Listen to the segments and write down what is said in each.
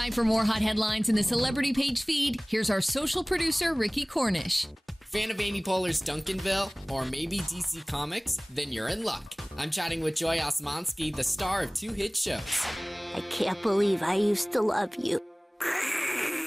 Time for more hot headlines in the celebrity page feed. Here's our social producer, Ricky Cornish. Fan of Amy Poehler's Duncanville, or maybe DC Comics? Then you're in luck. I'm chatting with Joy Osmanski, the star of two hit shows. I can't believe I used to love you.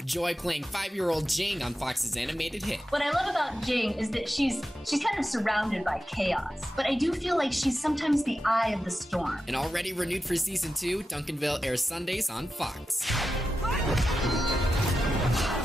Joy playing five-year-old Jing on Fox's animated hit. What I love about Jing is that she's she's kind of surrounded by chaos, but I do feel like she's sometimes the eye of the storm. And already renewed for season two, Duncanville airs Sundays on Fox.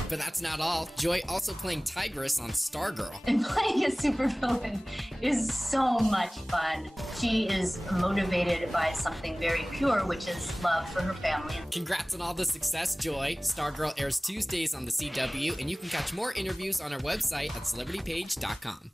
But that's not all. Joy also playing Tigress on Stargirl. And playing a supervillain is so much fun. She is motivated by something very pure, which is love for her family. Congrats on all the success, Joy. Stargirl airs Tuesdays on the CW, and you can catch more interviews on our website at celebritypage.com.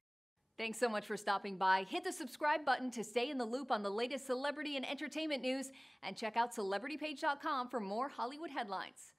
Thanks so much for stopping by. Hit the subscribe button to stay in the loop on the latest celebrity and entertainment news, and check out celebritypage.com for more Hollywood headlines.